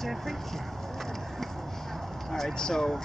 Jeffrey? All right, so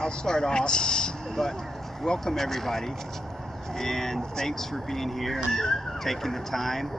I'll start off, but welcome everybody, and thanks for being here and taking the time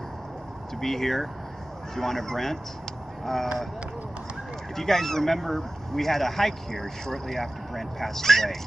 to be here If you want to Brent. Uh, if you guys remember, we had a hike here shortly after Brent passed away,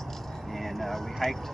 and uh, we hiked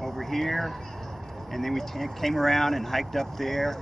over here, and then we came around and hiked up there.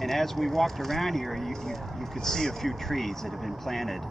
And as we walked around here, you, you, you could see a few trees that have been planted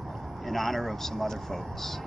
in honor of some other folks.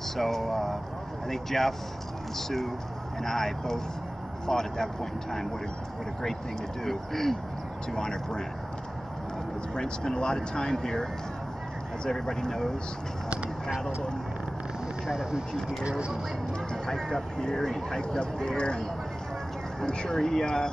So uh, I think Jeff and Sue and I both thought at that point in time what a, what a great thing to do to honor Brent. Because Brent spent a lot of time here, as everybody knows. Uh, he paddled on, the Chattahoochee here, and he hiked up here, and he hiked up there, and I'm sure he uh,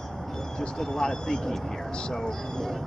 just did a lot of thinking here. So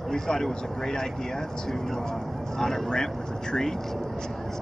we thought it was a great idea to uh, honor Brent with a tree.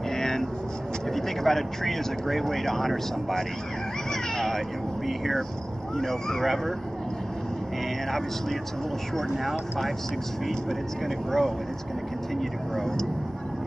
And if you think about it, a tree is a great way to honor somebody. Uh, it will be here, you know, forever. And obviously it's a little short now, five, six feet, but it's going to grow and it's going to continue to grow.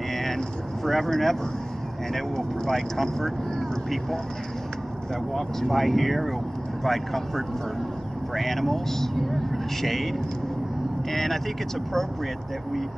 And forever and ever. And it will provide comfort for people that walks by here. It will provide comfort for, for animals, for the shade. And I think it's appropriate that we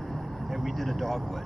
that we did a dogwood.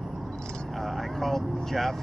Uh, I called Jeff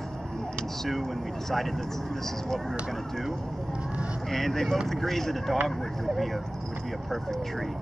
and, Sue when we decided that this is what we were going to do, and they both agreed that a dogwood would be a would be a perfect tree.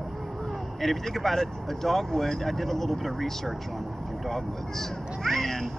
And if you think about it, a dogwood, I did a little bit of research on, on dogwoods, and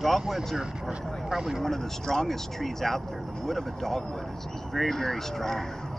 dogwoods are, are probably one of the strongest trees out there. The wood of a dogwood is, is very, very strong.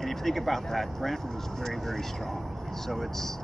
And if you think about that, Brent was very, very strong. So it's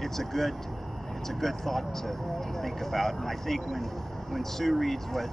it's a good it's a good thought to, to think about. And I think when when Sue reads what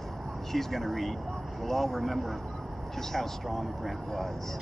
she's going to read, we'll all remember just how strong Brent was.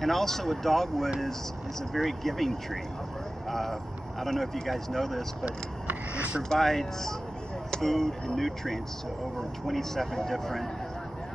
And also, a dogwood is is a very giving tree. Uh, I don't know if you guys know this, but it provides food and nutrients to over 27 different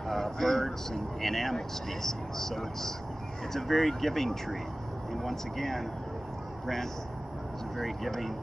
uh, birds and, and animal species. So it's it's a very giving tree. And once again, Brent is a very giving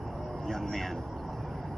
young man.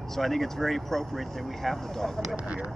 So I think it's very appropriate that we have the dogwood here,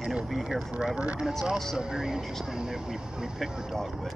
and it will be here forever. And it's also very interesting that we, we picked the dogwood,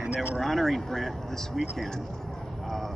and that we're honoring Brent this weekend, uh,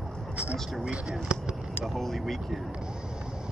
Easter weekend, the Holy Weekend.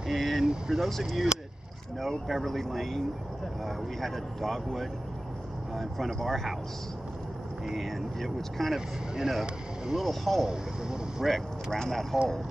And for those of you that know Beverly Lane, uh, we had a dogwood uh, in front of our house, and it was kind of in a, a little hole with a little brick around that hole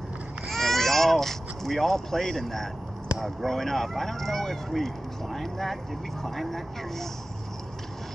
and we all we all played in that uh, growing up. I don't know if we climbed that. Did we climb that tree?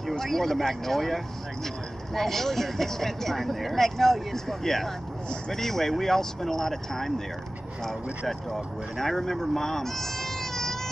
It was more the magnolia. Well, William spent time there. Magnolia is what we Yeah. But anyway, we all spent a lot of time there uh, with that dogwood, and I remember Mom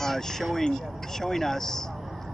uh, showing showing us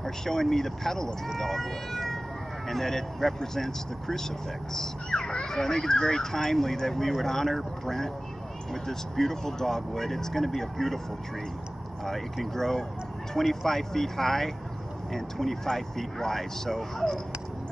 or showing me the petal of the dogwood, and that it represents the crucifix. So I think it's very timely that we would honor Brent with this beautiful dogwood. It's going to be a beautiful tree. Uh, it can grow 25 feet high and 25 feet wide. So,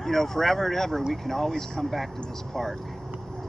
you know, forever and ever, we can always come back to this park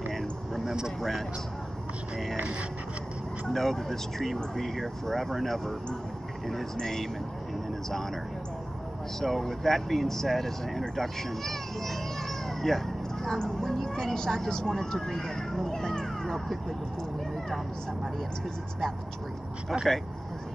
and remember Brent and know that this tree will be here forever and ever in his name and, and in his honor. So, with that being said, as an introduction, yeah, Um, when you finish, I just wanted to read a little thing real quickly before we moved on to somebody else because it's about the tree. okay.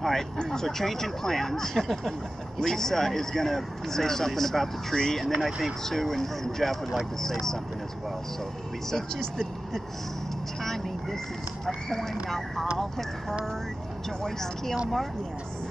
All right, so changing plans. Lisa is going to say something about the tree, and then I think Sue and, and Jeff would like to say something as well. So, Lisa. It's just the, the timing. This is a poem y'all all have heard, Joyce Kilmer, Yes.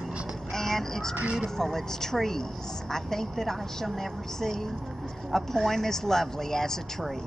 and it's beautiful. It's trees. I think that I shall never see. A poem as lovely as a tree.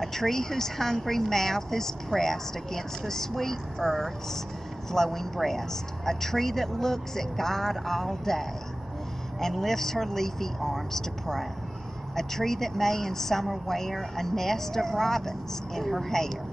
A tree whose hungry mouth is pressed against the sweet earth's flowing breast. A tree that looks at God all day and lifts her leafy arms to pray. A tree that may in summer wear a nest of robins in her hair.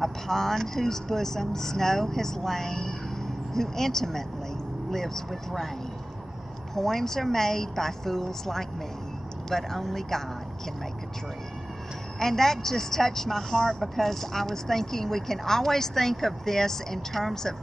Upon whose bosom snow has lain, who intimately lives with rain. Poems are made by fools like me, but only God can make a tree. And that just touched my heart because I was thinking we can always think of this in terms of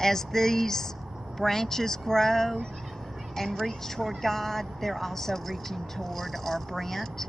as these branches grow and reach toward God, they're also reaching toward our Brent.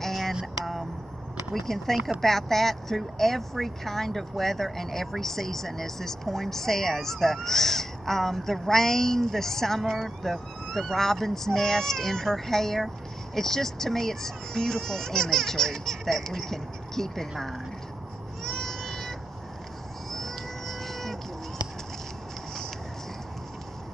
And um, we can think about that through every kind of weather and every season, as this poem says. The um, the rain, the summer, the the robin's nest in her hair. It's just to me, it's beautiful imagery that we can keep in mind. Thank you, Lisa.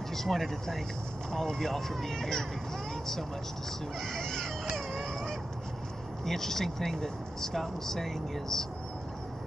I just wanted to thank all of y'all for being here because it means so much to Sue. The interesting thing that Scott was saying is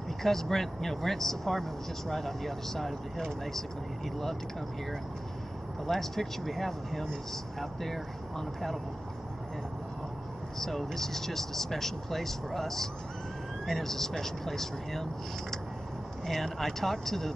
because Brent, you know, Brent's apartment was just right on the other side of the hill, basically, and he'd love to come here. And the last picture we have of him is out there on a paddleboard, and um, so this is just a special place for us, and it was a special place for him. And I talked to the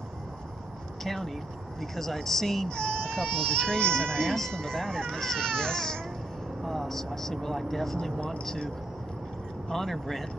county because I'd seen a couple of the trees, and I asked them about it, and they said yes. Uh, so I said, well, I definitely want to honor Brent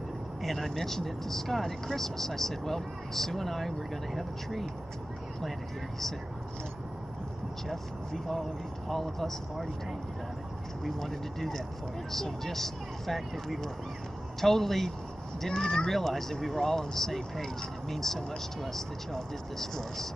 and I mentioned it to Scott at Christmas. I said, Well, Sue and I were going to have a tree planted here. He said, Jeff, we've already, all of us have already talked about it. We wanted to do that for you. So just the fact that we were totally didn't even realize that we were all on the same page. And it means so much to us that y'all did this for us.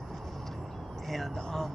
And um,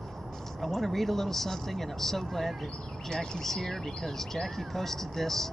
I want to read a little something, and I'm so glad that Jackie's here because Jackie posted this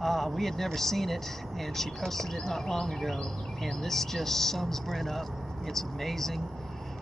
uh, we had never seen it, and she posted it not long ago. And this just sums Brent up. It's amazing.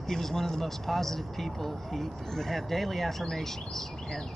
He was one of the most positive people. He would have daily affirmations, and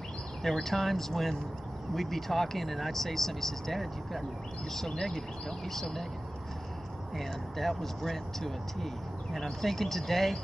there were times when we'd be talking, and I'd say something. He says, "Dad, you've got you're so negative. Don't be so negative." And that was Brent to a T. And I'm thinking today,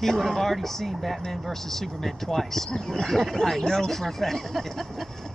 he would have already seen Batman versus Superman twice. I know for a fact.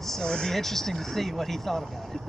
so it'd be interesting to see what he thought about it.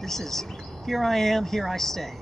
This is Here I Am, Here I Stay.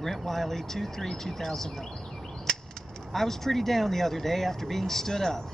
Brent Wiley, 2 3 2009. I was pretty down the other day after being stood up.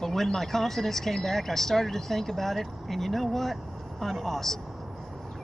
But when my confidence came back, I started to think about it, and you know what? I'm awesome.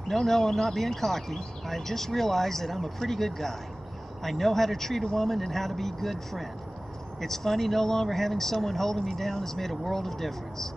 No, no, I'm not being cocky. I just realized that I'm a pretty good guy. I know how to treat a woman and how to be a good friend. It's funny no longer having someone holding me down has made a world of difference.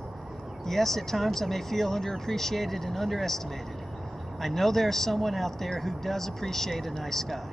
Yes, at times I may feel underappreciated and underestimated. I know there is someone out there who does appreciate a nice guy.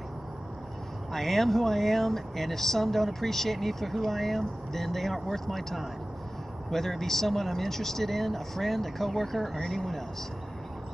I am who I am, and if some don't appreciate me for who I am, then they aren't worth my time. Whether it be someone I'm interested in, a friend, a coworker, or anyone else.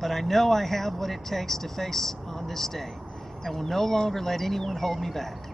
But I know I have what it takes to face on this day and will no longer let anyone hold me back.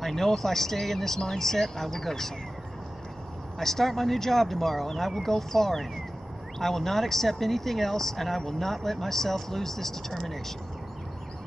I know if I stay in this mindset, I will go somewhere. I start my new job tomorrow and I will go far in it. I will not accept anything else and I will not let myself lose this determination.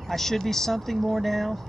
I should be something more now,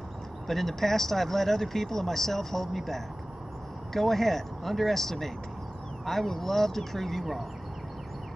but in the past I have let other people and myself hold me back. Go ahead, underestimate me. I will love to prove you wrong.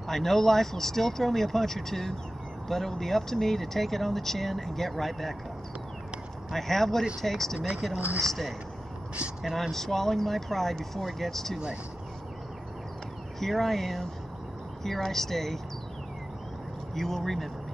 I know life will still throw me a punch or two, but it will be up to me to take it on the chin and get right back up. I have what it takes to make it on this day, and I'm swallowing my pride before it gets too late. Here I am, here I stay. You will remember me.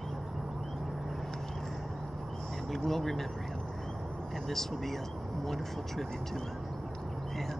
And we will remember him. And this will be a wonderful tribute to him. And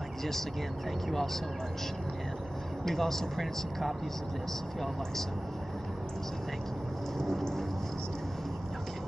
I just again thank you all so much. And we've also printed some copies of this if y'all like some. So thank you. Okay.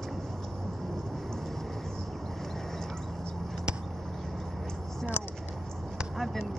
So, I've been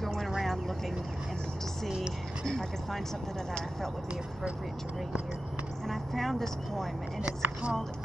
going around looking and to see if I could find something that I felt would be appropriate to read here. And I found this poem, and it's called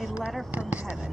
A Letter from Heaven.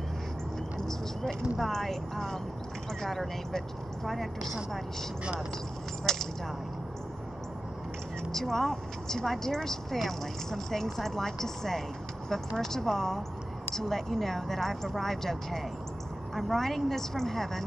And this was written by, um, I forgot her name, but right after somebody she loved greatly died. To all, to my dearest family, some things I'd like to say, but first of all, to let you know that I've arrived okay. I'm writing this from heaven,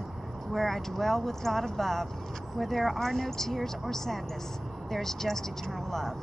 where I dwell with God above, where there are no tears or sadness, there is just eternal love.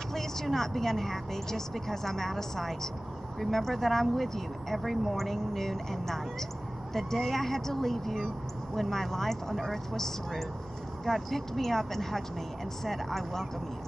Please do not be unhappy just because I'm out of sight. Remember that I'm with you every morning, noon, and night. The day I had to leave you, when my life on earth was through, God picked me up and hugged me and said, I welcome you.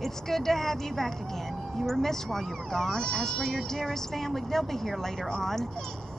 It's good to have you back again. You were missed while you were gone. As for your dearest family, they'll be here later on.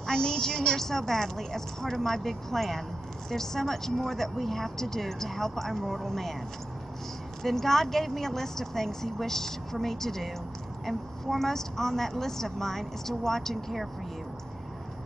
I need you here so badly as part of my big plan. There's so much more that we have to do to help our mortal man. Then God gave me a list of things He wished for me to do, and foremost on that list of mine is to watch and care for you.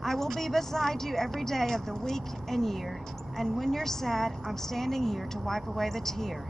I will be beside you every day of the week and year, and when you're sad, I'm standing here to wipe away the tear.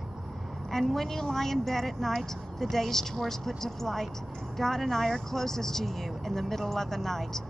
And when you lie in bed at night, the day's chores put to flight, God and I are closest to you in the middle of the night.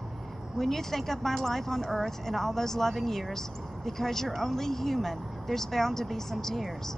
When you think of my life on earth and all those loving years, because you're only human, there's bound to be some tears.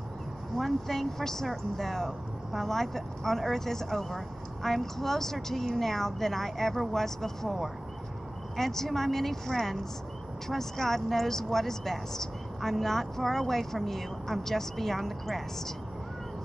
One thing for certain, though, my life on earth is over. I am closer to you now than I ever was before. And to my many friends, trust God knows what is best. I'm not far away from you, I'm just beyond the crest.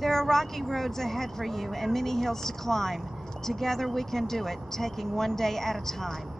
There are rocky roads ahead for you and many hills to climb. Together we can do it, taking one day at a time.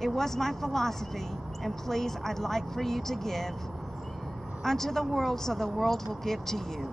It was my philosophy, and please, I'd like for you to give unto the world so the world will give to you.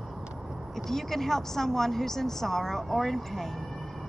If you can help someone who's in sorrow or in pain,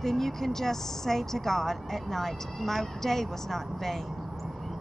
then you can just say to God at night, My day was not in vain.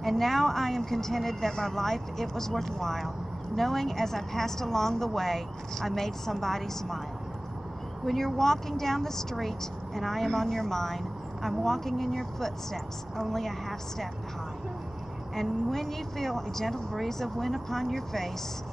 And now I am contented that my life it was worthwhile knowing as I passed along the way, I made somebody smile. When you're walking down the street and I am on your mind, I'm walking in your footsteps, only a half step behind. And when you feel a gentle breeze of wind upon your face,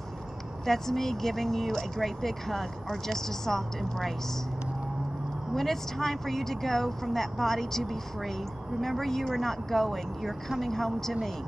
that's me giving you a great big hug or just a soft embrace. When it's time for you to go from that body to be free, remember you are not going, you're coming home to me.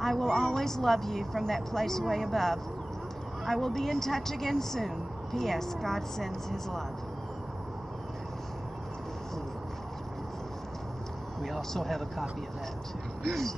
I will always love you from that place way above. I will be in touch again soon. P.S. God sends his love. We also have a copy of that too.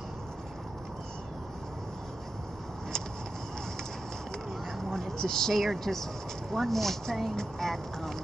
I wanted to share just one more thing at um,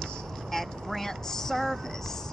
Brent's service.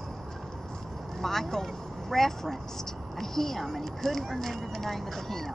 Michael referenced a hymn, and he couldn't remember the name of the hymn.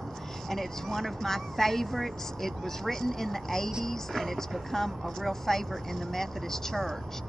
And it's one of my favorites. It was written in the 80s, and it's become a real favorite in the Methodist Church.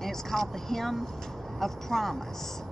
And it's called the Hymn of Promise.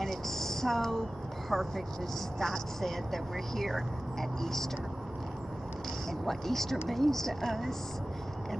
And it's so perfect, as Scott said, that we're here at Easter. And what Easter means to us,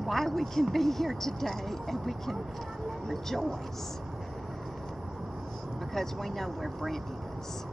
why we can be here today, and we can rejoice. Because we know where Brent is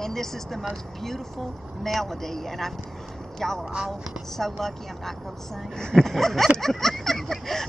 and this is the most beautiful melody and I'm y'all are all so lucky I'm not gonna sing.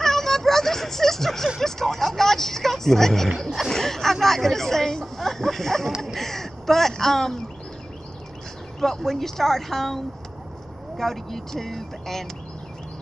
oh my brothers and sisters are just going, oh God, she's gonna sing. I'm not gonna sing. but um but when you start home, go to YouTube and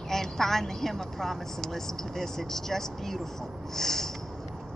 and find the hymn of promise and listen to this. It's just beautiful.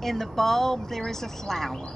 In the bulb there is a flower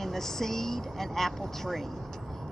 in the seed an apple tree.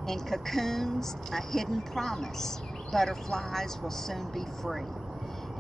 In cocoons a hidden promise. Butterflies will soon be free.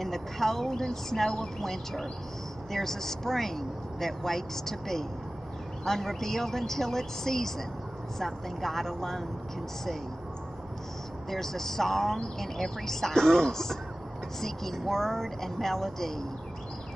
In the cold and snow of winter, there's a spring that waits to be. Unrevealed until its season, something God alone can see. There's a song in every silence, seeking word and melody.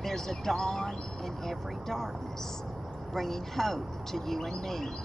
There's a dawn in every darkness bringing hope to you and me.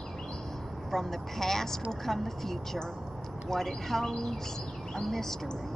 From the past will come the future, what it holds, a mystery,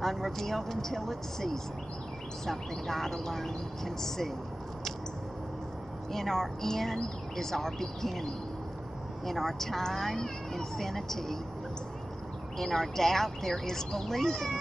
unrevealed until its season, something God alone can see. In our end is our beginning. In our time, infinity. In our doubt, there is believing.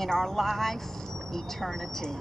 In our life, eternity.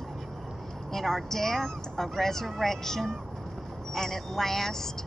In our death, a resurrection and at last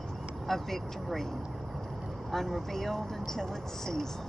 a victory, unrevealed until its season,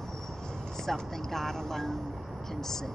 something God alone can see.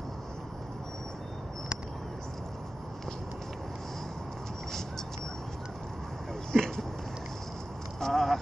That was beautiful. Uh,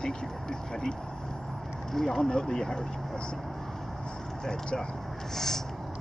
thank you, everybody we all know the Irish blessing that uh,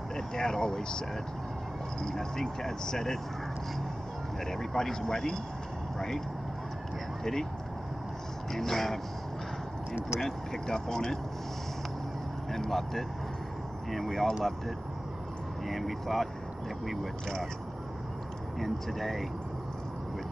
that Dad always said. I mean, I think Dad said it at everybody's wedding, right? Yeah. Did he? And uh, and Brent picked up on it and loved it, and we all loved it, and we thought that we would uh, end today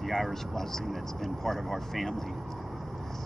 the Irish blessing that's been part of our family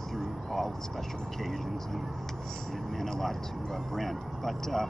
through all special occasions, and it meant a lot to uh, Brent. But uh,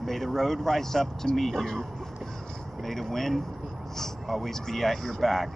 may the road rise up to meet you. May the wind always be at your back.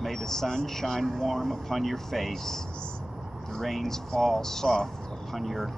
May the sun shine warm upon your face, the rains fall soft upon your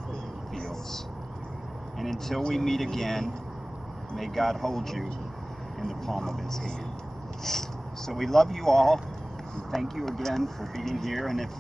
fields. And until we meet again, may God hold you in the palm of his hand. So we love you all, thank you again for being here. And if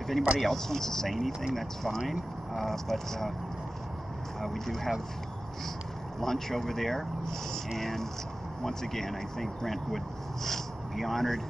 if anybody else wants to say anything, that's fine. Uh, but uh, uh, we do have lunch over there, and once again, I think Brent would be honored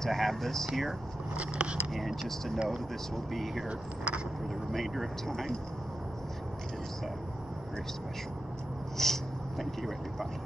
to have this here, and just to know that this will be here for the remainder of time is uh, very special. Thank you, everybody.